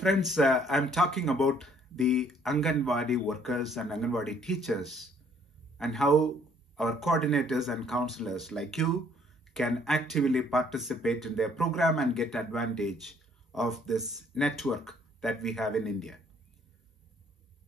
Friends, uh, I'm talking about the Anganwadi workers and Anganwadi teachers and how our coordinators and counselors like you can actively participate in their program and get advantage of this network that we have in India.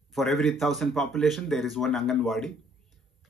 For every thousand population, there is one Anganwadi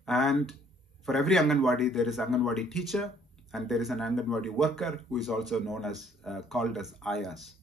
and for every Anganwadi, there is an Anganwadi teacher and there is an Anganwadi worker who is also known as uh, called as Ayas.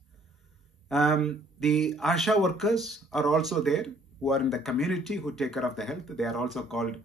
Um, the ASHA workers are also there who are in the community who take care of the health. They are also called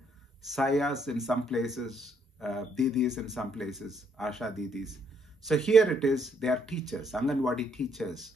Sayas in some places, uh, Didis in some places, Asha Didis. So here it is, they are teachers, Anganwadi teachers.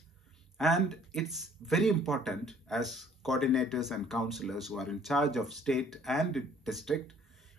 And it's very important as coordinators and counselors who are in charge of state and district,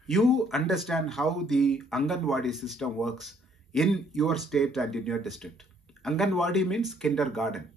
you understand how the Anganwadi system works in your state and in your district. Anganwadi means kindergarten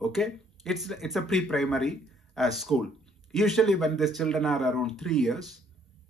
okay? It's it's a pre-primary uh, school. Usually when these children are around three years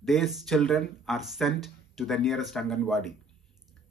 these children are sent to the nearest anganwadi.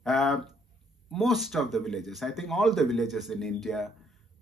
Uh, most of the villages i think all the villages in india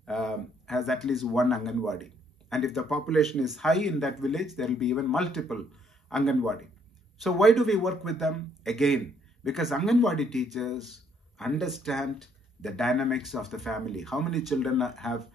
um, has at least one anganwadi. And if the population is high in that village there will be even multiple anganwadi. So why do we work with them? Again because anganwadi teachers understand the dynamics of the family. How many children have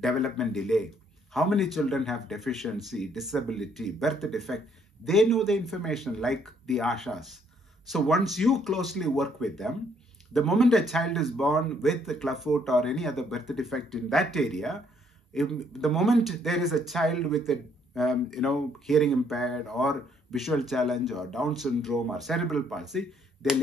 development delay, how many children have deficiency, disability, birth defect, they know the information like the ASHAs. So once you closely work with them, the moment a child is born with a clubfoot or any other birth defect in that area, the moment there is a child with a um, you know hearing impaired or visual challenge or Down syndrome or cerebral palsy, they'll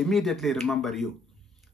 immediately remember you.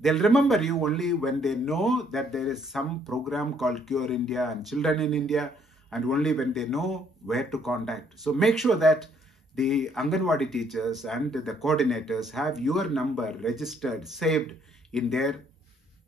They'll remember you only when they know that there is some program called Cure India and Children in India, and only when they know where to contact. So make sure that the Anganwadi teachers and the coordinators have your number registered, saved in their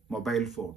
mobile phone,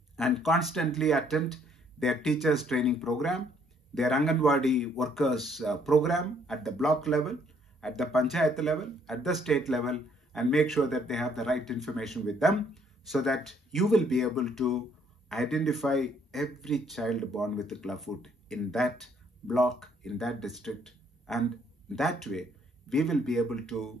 and constantly attend their teachers training program, their Anganwadi workers uh, program at the block level, at the panchayat level, at the state level, and make sure that they have the right information with them so that you will be able to identify every child born with a clubfoot in that block, in that district. And that way, we will be able to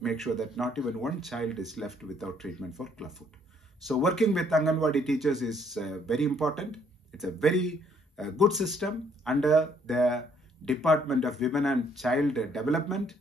make sure that not even one child is left without treatment for clubfoot. So working with Anganwadi teachers is uh, very important. It's a very uh, good system under the Department of Women and Child Development.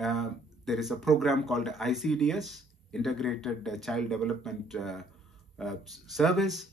Uh, there is a program called ICDS, Integrated uh, Child Development uh, uh, Service.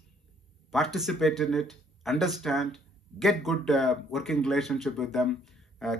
Participate in it, understand, get good working relationship with them,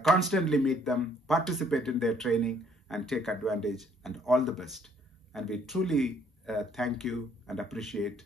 constantly meet them, participate in their training, and take advantage. And all the best. And we truly thank you and appreciate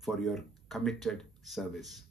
for your committed service.